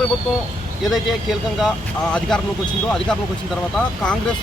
ప్రభుత్వం ఏదైతే కీలకంగా అధికారంలోకి వచ్చిందో అధికారంలోకి వచ్చిన తర్వాత కాంగ్రెస్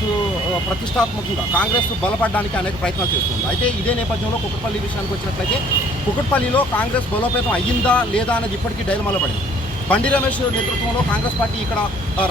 ప్రతిష్టాత్మకంగా కాంగ్రెస్ బలపడడానికి అనేక ప్రయత్నాలు చేస్తుంది. అయితే ఇదే నేపథ్యంలో కుక్కట్పల్లి విషయానికి వచ్చినట్లయితే కుక్కట్పల్లిలో కాంగ్రెస్ బలోపేతం అయ్యిందా లేదా అనేది ఇప్పటికీ డైలమాలో పడింది. బండి రమేష్ నేతృత్వంలో కాంగ్రెస్ పార్టీ ఇక్కడ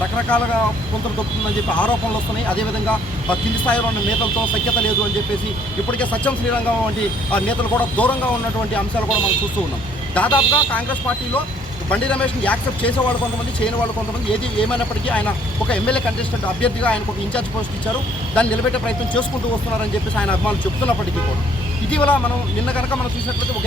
రకరకాలుగా కొంతలు తొక్కుతుందని చెప్పి ఆరోపణలు వస్తున్నాయి. అదేవిధంగా కింది స్థాయిలో ఉన్న నేతలతో సఖ్యత లేదు అని చెప్పేసి ఇప్పటికే సత్యం శ్రీరంగం వంటి నేతలు కూడా దూరంగా ఉన్నటువంటి అంశాలు కూడా మనం చూస్తూ ఉన్నాం. దాదాపుగా కాంగ్రెస్ పార్టీలో బండి రమేష్ని యాక్సెప్ట్ చేసేవాళ్ళు కొంతమంది చేయని వాళ్ళు కొంతమంది ఏది ఏమైనప్పటికీ ఆయన ఒక ఎమ్మెల్యే కంటెస్టెంట్ అభ్యర్థిగా ఆయనకు ఒక ఇన్ఛార్జ్ పోస్ట్ ఇచ్చారు. దాన్ని నిలబెట్టే ప్రయత్నం చేసుకుంటూ వస్తున్నారని చెప్పేసి ఆయన అభిమానులు చెప్తున్నప్పటికీ కూడా. ఇటీవల మనం నిన్న కనుక మనం చూసినట్లయితే ఒక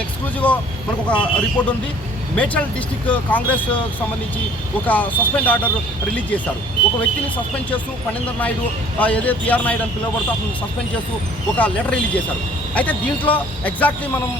ఎక్స్క్లూజివ్గా మనకు ఒక రిపోర్ట్ ఉంది. మేడ్చల్ డిస్టిక్ కాంగ్రెస్ సంబంధించి ఒక సస్పెండ్ ఆర్డర్ రిలీజ్ చేశారు. ఒక వ్యక్తిని సస్పెండ్ చేస్తూ పండేందర్ నాయుడు ఆ, ఏదైతే పిఆర్ నాయుడు అని పిలువబడుతూ అతను సస్పెండ్ చేస్తూ ఒక లెటర్ రిలీజ్ చేశారు. అయితే దీంట్లో ఎగ్జాక్ట్లీ మనం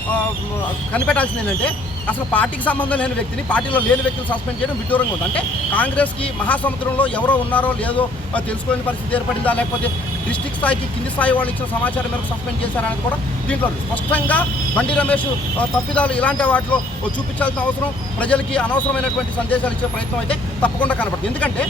కనిపెట్టాల్సింది ఏంటంటే అసలు పార్టీకి సంబంధం లేని వ్యక్తిని పార్టీలో లేని వ్యక్తిని సస్పెండ్ చేయడం విడ్డూరంగా ఉంది. అంటే కాంగ్రెస్కి మహాసముద్రంలో ఎవరో ఉన్నారో లేదో తెలుసుకోలేని పరిస్థితి ఏర్పడిందా లేకపోతే డిస్టిక్ స్థాయికి కింది స్థాయి వాళ్ళు ఇచ్చిన సమాచారం మేరకు సస్పెండ్ చేశారని కూడా దీంట్లో స్పష్టంగా బండి రమేష్ తప్పిదాలు ఇలాంటి వాటిలో చూపించాల్సిన అవసరం ప్రజలకి అనవసరమైనటువంటి సందేశాలు ఇచ్చే ప్రయత్నం అయితే తప్పకుండా కనపడుతుంది ఎందుకంటే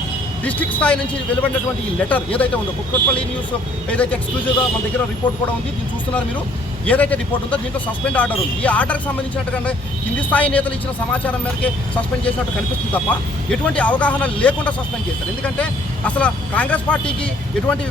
డిస్టిక్ స్థాయి నుంచి వెలువడినటువంటి ఈ లెటర్ ఏదైతే ఉందో కుక్కట్పల్లి న్యూస్ ఏదైతే ఎక్స్క్లూజివ్గా మన దగ్గర రిపోర్ట్ కూడా ఉంది దీన్ని చూస్తున్నారు మీరు. ఏదైతే రిపోర్ట్ ఉందో దీంట్లో సస్పెండ్ ఆర్డర్ ఉంది. ఈ ఆర్డర్కి సంబంధించినట్టుగా కింది స్థాయి నేతలు ఇచ్చిన సమాచారం మేరకే సస్పెండ్ చేసినట్టు కనిపిస్తుంది తప్ప ఎటువంటి అవగాహన లేకుండా సస్పెండ్ చేశారు. ఎందుకంటే అసలు కాంగ్రెస్ పార్టీకి ఎటువంటి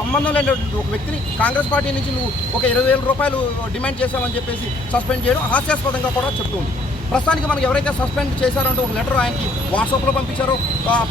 సంబంధం లేని ఒక వ్యక్తిని కాంగ్రెస్ పార్టీ నుంచి నువ్వు ఒక ఇరవై రూపాయలు డిమాండ్ చేశామని చెప్పేసి సస్పెండ్ చేయడం హాస్యాస్పదంగా కూడా చెప్తూ ఉంది. ప్రస్తుతానికి మనకి ఎవరైతే సస్పెండ్ చేశారో అంటే ఒక లెటర్ ఆయనకి వాట్సాప్లో పంపించారో.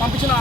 పంపించిన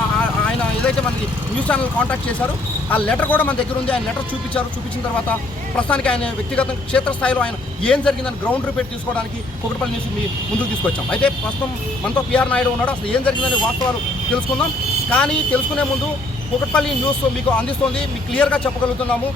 ఆయన ఏదైతే మనకి న్యూస్ ఛానల్ కాంటాక్ట్ చేశారో ఆ లెటర్ కూడా మన దగ్గర ఉంది. ఆయన లెటర్ చూపించారు. చూపించిన తర్వాత ప్రస్తుతానికి ఆయన వ్యక్తిగత క్షేత్రస్థాయిలో ఆయన ఏం జరిగిందని గ్రౌండ్ రిపేర్ తీసుకోవడానికి కుకటపల్లి న్యూస్ మీ ముందుకు తీసుకొచ్చాం. అయితే ప్రస్తుతం మనతో పిఆర్ నాయుడు ఉన్నాడు. అసలు ఏం జరిగిందని వాస్తవాలు తెలుసుకుందాం. కానీ తెలుసుకునే ముందు కుకట్పల్లి న్యూస్ మీకు అందిస్తోంది. మీకు క్లియర్గా చెప్పగలుగుతున్నాము.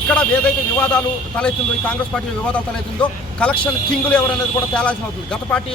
ఇక్కడ ఏదైతే వివాదాలు తలెత్తిందో ఈ కాంగ్రెస్ పార్టీలో వివాదాలు తలెత్తిందో కలెక్షన్ కింగులు ఎవరనేది కూడా తేలాల్సిన అవుతుంది గత పార్టీ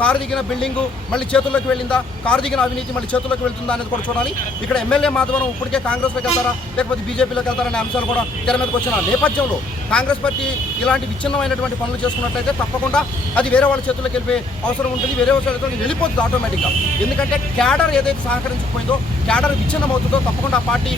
కారు దిగిన బిల్డింగు మళ్ళీ చేతుల్లోకి వెళ్ళిందా? కారు దిగిన అవినీతి మళ్ళీ చేతుల్లోకి వెళ్తుందా అనేది కూడా చూడాలి. ఇక్కడ ఎమ్మెల్యే మాధవరం ఇప్పటికే కాంగ్రెస్లోకి వెళ్తారా? లేకపోతే బీజేపీలోకి వెళ్తారనే అంశాలు కూడా తెర మీదకి వచ్చిన నేపథ్యంలో కాంగ్రెస్ పార్టీ ఇలాంటి విచ్ఛిన్నమైనటువంటి పనులు చేసుకున్నట్లయితే తప్పకుండా అది వేరే వాళ్ళ చేతుల్లోకి వెళ్ళిపోయే అవసరం ఉంటుంది. వేరే వాళ్ళ చేతుల్లోకి వెళ్ళిపోతుంది ఆటోమేటిక్గా. ఎందుకంటే క్యాడర్ ఏదైతే సహకరించకపోయిందో క్యాడర్ విచ్ఛిన్నం అవుతుందో తప్పకుండా ఆ పార్టీ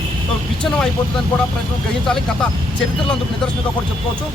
విచ్ఛిన్నం అయిపోతుందని కూడా ప్రజలు గ్రహించాలి. గత చరిత్రలో అందుకు నిదర్శనంగా కూడా చెప్పుకోవచ్చు.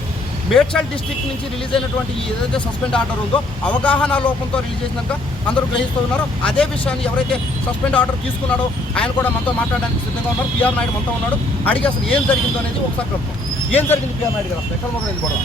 మేడ్చల్ డిస్టిక్ నుంచి రిలీజ్ అయినటువంటి ఏదైతే సస్పెండ్ ఆర్డర్ ఉందో అవగాహన లోపంతో రిలీజ్ చేసినాక అందరూ గ్రహిస్తూ ఉన్నారు అదే విషయాన్ని ఎవరైతే సస్పెండ్ ఆర్డర్ తీసుకున్నాడో ఆయన కూడా మనతో మాట్లాడడానికి సిద్ధంగా ఉన్నారు. పిఆర్ నాయుడు మనతో ఉన్నాడు. అడిగి అసలు ఏం జరిగిందో అనేది ఒకసారి కలుపుతాం ఏం జరిగింది పిఆర్ నాయుడు గారు అసలు? ఎక్కడ మొదలైంది కూడా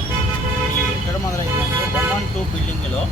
ఎక్కడ మొదలైంది వన్ వన్ టూ బిల్డింగ్లో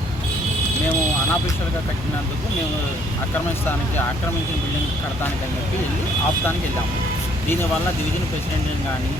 మేము అనాఫీషియల్గా కట్టినందుకు మేము ఆక్రమిస్తానికి ఆక్రమించిన బిల్డింగ్ కడతానికి అని చెప్పి వెళ్ళి ఆపుతానికి వెళ్ళాము. దీనివల్ల డివిజన్ ప్రెసిడెంట్ని కానీ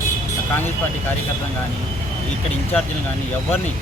కాంగ్రెస్ పార్టీ కార్యకర్తను కానీ ఇక్కడ ఇన్ఛార్జిని కానీ ఎవరిని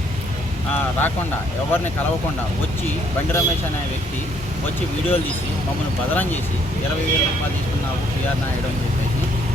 రాకుండా ఎవరిని కలవకుండా వచ్చి బండి రమేష్ అనే వ్యక్తి వచ్చి వీడియోలు తీసి మమ్మల్ని బదలం చేసి ఇరవై వేల రూపాయలు తీసుకున్నావు పిఆర్ నాయుడు అని చెప్పి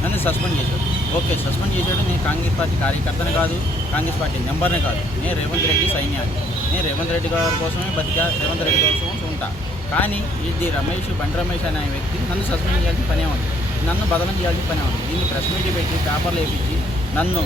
నన్ను సస్పెండ్ చేశాడు. ఓకే సస్పెండ్ చేశాడు. నేను కాంగ్రెస్ పార్టీ కార్యకర్తనే కాదు కాంగ్రెస్ పార్టీ నెంబర్నే కాదు. నేను రేవంత్ రెడ్డి సైన్యాన్ని. నేను రేవంత్ రెడ్డి గారి కోసమే బతికా రేవంత్ రెడ్డి కోసం ఉంటా. కానీ ఇది రమేష్ బండి రమేష్ అనే వ్యక్తి నన్ను సస్పెండ్ చేయాల్సిన పనే ఉంది. నన్ను బదలం చేయాల్సిన పనే ఉంది. దీన్ని ప్రెస్ మీట్ పెట్టి పేపర్లు వేపించి నన్ను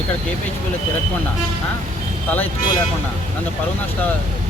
ఇక్కడ కేపీహెచ్పీలో తిరగకుండా తల ఎత్తుకోలేకుండా నన్ను పరువు నష్ట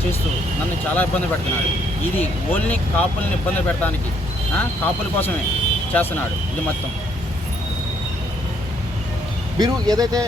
చేస్తూ నన్ను చాలా ఇబ్బంది పెడుతున్నాడు. ఇది ఓన్లీ కాపుల్ని ఇబ్బంది పెట్టడానికి కాపుల కోసమే చేస్తున్నాడు ఇది మొత్తం. మీరు ఏదైతే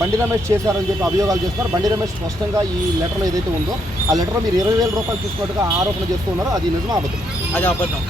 బండి రమేష్ చేశారని చెప్పి అభియోగాలు చేస్తున్నారు బండి రమేష్ స్పష్టంగా ఈ లెటర్లో ఏదైతే ఉందో ఆ లెటర్లో మీరు ఇరవై వేల రూపాయలు తీసుకున్నట్టుగా ఆరోపణ చేస్తున్నారు అది నిజమా అబద్ధం? అది అబద్ధం.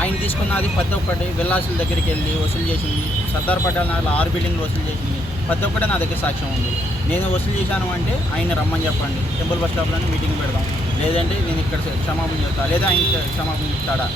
ఆయన తీసుకున్నది ప్రతి ఒకటి విల్లాసుల దగ్గరికి వెళ్ళి వసూలు చేసింది. సర్దార్ పటేల్ నగర్ ఆరు బిల్డింగ్లు వసూలు చేసింది. ప్రతి ఒకటే నా దగ్గర సాక్ష్యం ఉంది. నేను వసూలు చేశాను అంటే ఆయన రమ్మని చెప్పండి. టెంపుల్ బస్ స్టాప్లోనే మీటింగ్ పెడదాం. లేదంటే నేను ఇక్కడ క్షమాపణ చెప్తాను లేదా ఆయన క్షమాపణ చెప్తాడా?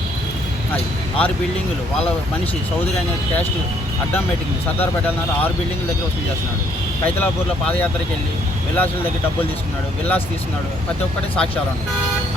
ఉన్నాయి. ఆరు బిల్డింగులు. వాళ్ళ మనిషి సౌదరి అనే క్యాస్ట్ అడ్డం పెట్టింది సర్దార్ పటేల్ ఆరు బిల్డింగ్ల దగ్గర వసూలు చేస్తున్నాడు. కైతలాపూర్లో పాదయాత్రకి వెళ్ళి విలాసుల దగ్గర డబ్బులు తీసుకున్నాడు. విల్లాస్ తీసుకున్నాడు. ప్రతి ఒక్కటి సాక్ష్యాలు ఉన్నాయి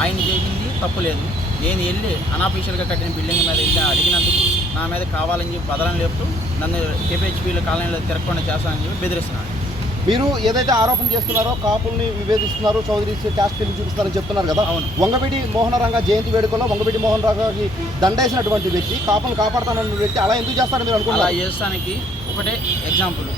ఆయన చేసింది తప్పు లేదు. నేను వెళ్ళి అనాఫీషియల్గా కట్టిన బిల్డింగ్ మీద వెళ్ళి అడిగినందుకు నా మీద కావాలని చెప్పి బదలం లేపుతూ నన్ను కేపీహెచ్పీలో కాలనీలో తిరగకుండా చేస్తానని చెప్పి బెదిరిస్తున్నాడు. మీరు ఏదైతే ఆరోపణ చేస్తున్నారో కాపుల్ని విభేదిస్తున్నారు చౌదరి క్యాస్ట్ ఫిల్మ్ చూపిస్తారని చెప్తున్నారు కదా. అవును. వంగబిడి మోహన రంగ జయంతి వేడుకలో వంగబిడి మోహన్ రంగకి దండేసినటువంటి వ్యక్తి కాపులను కాపాడుతానన్న వ్యక్తి అలా ఎందుకు చేస్తారని మీరు అలా అనుకుంటున్నారు చేస్తానికి ఒకటే ఎగ్జాంపుల్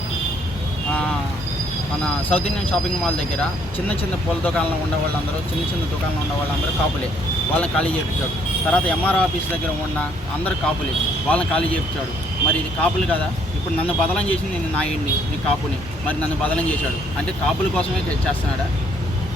మన సౌత్ ఇండియన్ షాపింగ్ మాల్ దగ్గర చిన్న చిన్న పూల దుకాణంలో ఉండే వాళ్ళందరూ చిన్న చిన్న దుకాణంలో ఉండే వాళ్ళందరూ కాపులే. వాళ్ళని ఖాళీ చేయించాడు. తర్వాత ఎంఆర్ ఆఫీస్ దగ్గర ఉన్న అందరు కాపులే. వాళ్ళని ఖాళీ చేయించాడు. మరి ఇది కాపులు కదా? ఇప్పుడు నన్ను బదలం చేసింది నేను నాయుడిని నేను కాపుని. మరి నన్ను బదలం చేశాడు. అంటే కాపుల కోసమే చేస్తున్నాడా?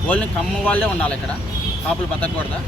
వాళ్ళని కమ్మ వాళ్ళే ఉండాలి ఇక్కడ. కాపులు బతకూడదా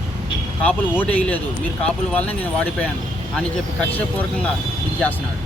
కాపులు ఓటు వేయలేదు. మీరు కాపుల వల్లనే నేను వాడిపోయాను అని చెప్పి కక్షపూర్వకంగా ఇది చేస్తున్నాడు.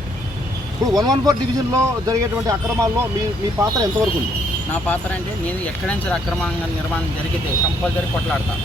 ఇప్పుడు వన్ వన్ ఫోర్ డివిజన్లో జరిగేటువంటి అక్రమాల్లో మీ మీ పాత్ర ఎంతవరకు ఉంది? నా పాత్ర అంటే నేను ఎక్కడైనా సరే అక్రమంగా నిర్మాణం జరిగితే కంపల్సరీ కొట్లాడతా.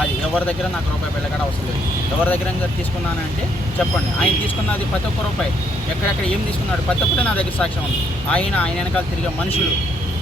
అది ఎవరి దగ్గర నాకు రూపాయి వెళ్ళగడ అవసరం లేదు. ఎవరి దగ్గర తీసుకున్నానంటే చెప్పండి. ఆయన తీసుకున్నది ప్రతి ఒక్క రూపాయి. ఎక్కడెక్కడ ఏం తీసుకున్నాడు ప్రతి ఒక్కటి నా దగ్గర సాక్ష్యం ఉంది. ఆయన ఆయన వెనకాల తిరిగే మనుషులు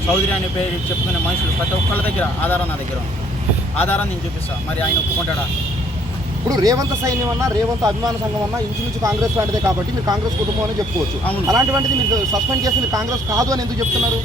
చౌదరి అనే పేరు చెప్పుకునే మనుషులు ప్రతి ఒక్కళ్ళ దగ్గర ఆధారం నా దగ్గర ఉంది. ఆధారం నేను చూపిస్తా. మరి ఆయన ఒప్పుకుంటాడా? ఇప్పుడు రేవంత్ సైన్యం అన్నా రేవంత్ అభిమాన సంఘం అన్నా ఇంచుమించు కాంగ్రెస్ లాంటిదే కాబట్టి మీరు కాంగ్రెస్ కుటుంబం అని చెప్పుకోవచ్చు. అవును. అలాంటివంటిది మీరు సస్పెండ్ చేసి మీరు కాంగ్రెస్ కాదు అని ఎందుకు చెప్తున్నారు?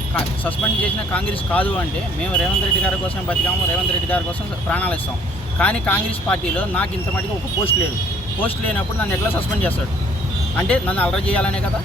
సస్పెండ్ చేసిన కాంగ్రెస్ కాదు అంటే మేము రేవంత్ రెడ్డి గారి కోసం బతికాము రేవంత్ రెడ్డి గారి కోసం ప్రాణాలు ఇస్తాం. కానీ కాంగ్రెస్ పార్టీలో నాకు ఇంత మటుకు ఒక పోస్ట్ లేదు. పోస్ట్ లేనప్పుడు నన్ను ఎట్లా సస్పెండ్ చేస్తాడు? అంటే నన్ను అలర చేయాలనే కదా?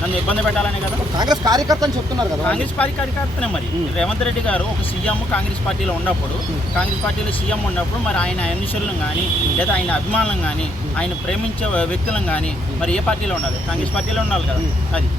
నన్ను ఇబ్బంది పెట్టాలనే కదా? కాంగ్రెస్ కార్యకర్త అని చెప్తున్నారు కదా కాంగ్రెస్ పార్టీ కార్యకర్తనే మరి. రేవంత్ రెడ్డి గారు ఒక సీఎం కాంగ్రెస్ పార్టీలో ఉన్నప్పుడు కాంగ్రెస్ పార్టీలో సీఎం ఉన్నప్పుడు మరి ఆయన అనుచరులను కానీ లేదా ఆయన అభిమానులను కానీ ఆయన ప్రేమించే వ్యక్తులను కానీ మరి ఏ పార్టీలో ఉండాలి? కాంగ్రెస్ పార్టీలో ఉండాలి కదా? అది.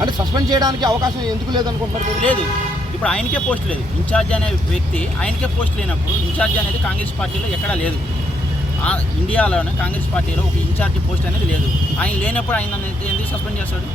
అంటే సస్పెండ్ చేయడానికి అవకాశం ఎందుకు లేదనుకుంటున్నారు మీరు? లేదు. ఇప్పుడు ఆయనకే పోస్ట్ లేదు. ఇన్ఛార్జ్ అనే వ్యక్తి ఆయనకే పోస్ట్ లేనప్పుడు ఇన్ఛార్జ్ అనేది కాంగ్రెస్ పార్టీలో ఎక్కడా లేదు. ఆ ఇండియాలోనే కాంగ్రెస్ పార్టీలో ఒక ఇన్ఛార్జ్ పోస్ట్ అనేది లేదు. ఆయన లేనప్పుడు ఆయన ఎందుకు సస్పెండ్ చేస్తాడు?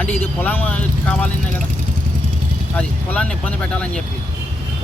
అంటే ఇది పొలం కావాలనే కదా. అది పొలాన్ని ఇబ్బంది పెట్టాలని చెప్పి.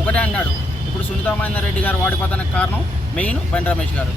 ఒకటే అన్నాడు. ఇప్పుడు సునీతామహేందర్ రెడ్డి గారు వాడిపోతానికి కారణం మెయిన్ బండి రమేష్ గారు.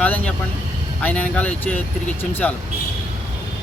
కాదని చెప్పండి. ఆయన వెనకాల ఇచ్చే తిరిగి చెంచాలు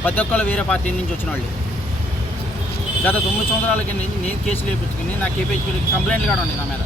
ప్రతి ఒక్కళ్ళు వేరే పార్టీ నుంచి వచ్చిన వాళ్ళు గత తొమ్మిది సంవత్సరాల కింద నేను కేసులు వేయించుకుని నా కేపీహెచ్పీ కంప్లైంట్లు కూడా ఉన్నాయి నా మీద.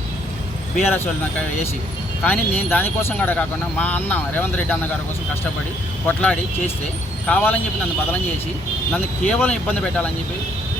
బీఆర్ఎస్ వాళ్ళు నాకు వేసి. కానీ నేను దానికోసం కూడా కాకుండా మా అన్న రేవంత్ రెడ్డి అన్న గారి కోసం కష్టపడి కొట్లాడి చేస్తే కావాలని చెప్పి నన్ను బదలం చేసి నన్ను కేవలం ఇబ్బంది పెట్టాలని చెప్పి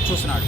చూస్తున్నాడు.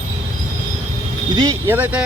ఇది ఏదైతే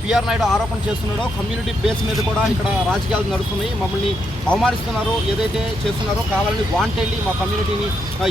పిఆర్ నాయుడు ఆరోపణ చేస్తున్నాడో కమ్యూనిటీ బేస్ మీద కూడా ఇక్కడ రాజకీయాలు నడుస్తున్నాయి. మమ్మల్ని అవమానిస్తున్నారు. ఏదైతే చేస్తున్నారో కావాలని వాంటెళ్ళి మా కమ్యూనిటీని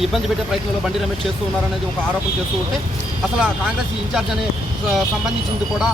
ఇబ్బంది పెట్టే ప్రయత్నంలో బండి రమేష్ చేస్తూ ఉన్నారనేది ఒక ఆరోపణ చేస్తూ ఉంటే అసలు కాంగ్రెస్ ఇన్ఛార్జ్ అనే సంబంధించింది కూడా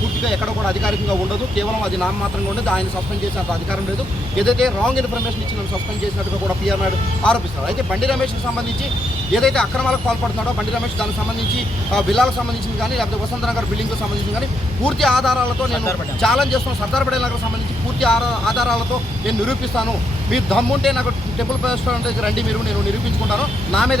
పూర్తిగా ఎక్కడ కూడా అధికారికంగా ఉండదు. కేవలం అది నామమాత్రంగా ఉండదు. ఆయన సస్పెండ్ చేసినంత అధికారం లేదు. ఏదైతే రాంగ్ ఇన్ఫర్మేషన్ ఇచ్చిన సస్పెండ్ చేసినట్టుగా కూడా పిఆర్ నాయుడు ఆరోపిస్తున్నారు అయితే బండి రమేష్కి సంబంధించి ఏదైతే అక్రమాలకు పాల్పడుతున్నాడో బండి రమేష్ దానికి సంబంధించి విల్లాలకు సంబంధించింది కానీ లేకపోతే వసంతనగర్ బిల్డింగ్కి సంబంధించి కానీ పూర్తి ఆధారాలతో నేను. ఛాలెంజ్ చేస్తున్న సర్దార్ పటేల్ నగర్ సంబంధించి పూర్తి ఆధారాలతో నేను నిరూపిస్తాను. మీరు దమ్ముంటే నాకు టెంపుల్ రెస్టారెంట్ దగ్గర రండి మీరు నేను నిరూపించుకుంటాను. నా మీద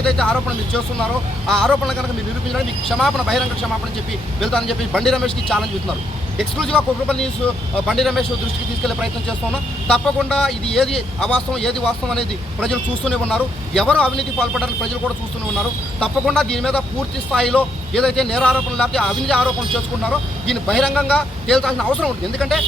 ఏదైతే ఆరోపణ మీరు చేస్తున్నారో ఆ ఆరోపణ కనుక మీరు నిరూపించడానికి మీకు క్షమాపణ బహిరంగ క్షమాపణ చెప్పి వెళ్తానని చెప్పి బండి రమేష్కి ఛాలెంజ్ ఇస్తున్నారు ఎక్స్క్లూజివ్గా కుట్రపల్లి న్యూస్ బండి రమేష్ దృష్టికి తీసుకెళ్ళే ప్రయత్నం చేస్తున్నాం తప్పకుండా ఇది ఏది అవాస్తవం ఏది వాస్తవం అనేది ప్రజలు చూస్తూనే ఉన్నారు. ఎవరు అవినీతి పాల్పడారని ప్రజలు కూడా చూస్తూనే ఉన్నారు. తప్పకుండా దీని మీద పూర్తి స్థాయిలో ఏదైతే నేరారోపణలు లేకపోతే అవినీతి ఆరోపణలు చేసుకుంటున్నారో దీన్ని బహిరంగంగా తేల్చాల్సిన అవసరం ఉంటుంది. ఎందుకంటే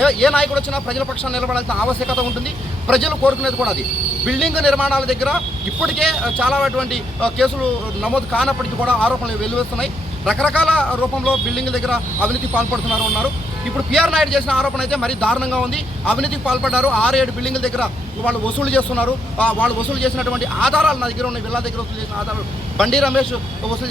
ఏ ఏ నాయకుడు వచ్చినా ప్రజల పక్షాన్ని నిలబడాల్సిన ఆవశ్యకత ఉంటుంది. ప్రజలు కోరుకునేది కూడా అది. బిల్డింగ్ నిర్మాణాల దగ్గర ఇప్పటికే చాలా అటువంటి uh, కేసులు నమోదు కానప్పటికీ కూడా ఆరోపణలు వెలువస్తున్నాయి రకరకాల రూపంలో బిల్డింగ్ దగ్గర అవినీతి పాల్పడుతున్నారు ఉన్నారు ఇప్పుడు పిఆర్ నాయుడు చేసిన ఆరోపణ అయితే మరీ దారుణంగా ఉంది. అవినీతికి పాల్పడ్డారు ఆరు ఏడు బిల్డింగ్ల దగ్గర వాళ్ళు వసూలు చేస్తున్నారు. వాళ్ళు వసూలు చేసినటువంటి ఆధారాలు నా దగ్గర ఉన్నాయి. విల్లా దగ్గర వసూలు చేసిన ఆధారాలు. బండి రమేష్ వసూలు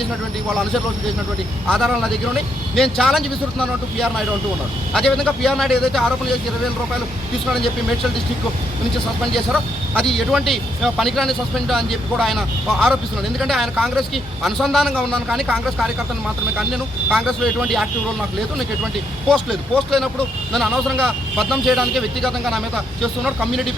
చేసినటువంటి వాళ్ళ అనుచరులు వసూలు చేసినటువంటి ఆధారాలు నా దగ్గర ఉన్నాయి. నేను ఛాలెంజ్ విసురుతున్నాను అంటూ పిఆర్ నాయుడు అంటూ ఉన్నారు. అదేవిధంగా పిఆర్ నాయుడు ఏదైతే ఆరోపణ చేసి ఇరవై వేల రూపాయలు తీసుకున్నాడని చెప్పి మేడ్చల్ డిస్టిక్ నుంచి సస్పెండ్ చేశారో అది ఎటువంటి పనికిరాని సస్పెండ్ అని చెప్పి కూడా ఆయన ఆరోపిస్తున్నాడు ఎందుకంటే ఆయన కాంగ్రెస్కి అనుసంధానంగా ఉన్నాను కానీ కాంగ్రెస్ కార్యకర్తను మాత్రమే కానీ నేను కాంగ్రెస్లో ఎటువంటి యాక్టివ్ రోల్ నాకు లేదు నాకు ఎటువంటి పోస్ట్ లేదు. పోస్ట్ లేనప్పుడు నన్ను అనవసరంగా బద్నం చేయడానికి వ్యక్తిగతంగా నా మీద చేస్తున్నాడు. కమ్యూనిటీ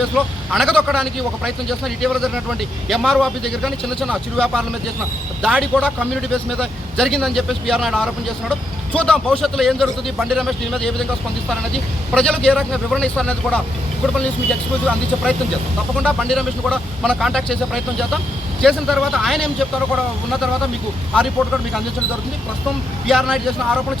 బేస్లో అణగదొక్కడానికి ఒక ప్రయత్నం చేస్తున్నారు. ఇటీవల జరిగినటువంటి ఎంఆర్ఓ ఆఫీస్ దగ్గర కానీ చిన్న చిన్న చిరు వ్యాపారుల మీద చేసిన దాడి కూడా కమ్యూనిటీ బేస్ మీద జరిగిందని చెప్పేసి పిఆర్ నాయుడు ఆరోపణ చేస్తున్నాడు. చూద్దాం భవిష్యత్తులో ఏం జరుగుతుంది? బండి రమేష్ దీని మీద ఏ విధంగా స్పందిస్తారనేది ప్రజలకు ఏ రకంగా వివరణ ఇస్తారనేది కూడా కుటుంబం న్యూస్ మీకు ఎక్స్క్లూజివ్ అందించే ప్రయత్నం చేస్తాం తప్పకుండా బండి రమేష్ని కూడా మనం కాంటాక్ట్ చేసే ప్రయత్నం చేద్దాం. చేసిన తర్వాత ఆయన ఏం చెప్తారో కూడా ఉన్న తర్వాత మీకు ఆ రిపోర్ట్ కూడా మీకు అందించడం జరుగుతుంది. ప్రస్తుతం పిఆర్ నాయుడు చేసిన ఆరోపణలు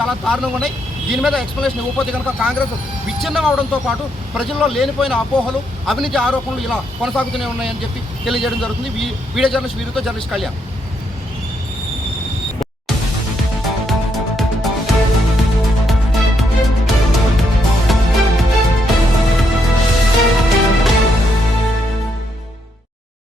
చాలా దారుణంగా ఉన్నాయి. దీని మీద ఎక్స్ప్లెనేషన్ ఇవ్వకపోతే కనుక కాంగ్రెస్ విచ్ఛిన్నం అవడంతో పాటు ప్రజల్లో లేనిపోయిన అపోహలు అవినీతి ఆరోపణలు ఇలా కొనసాగుతూనే ఉన్నాయని చెప్పి తెలియజేయడం జరుగుతుంది. వీడియో జర్నలిస్ట్ వీరితో జర్నలిస్ట్ కళ్యాణ్.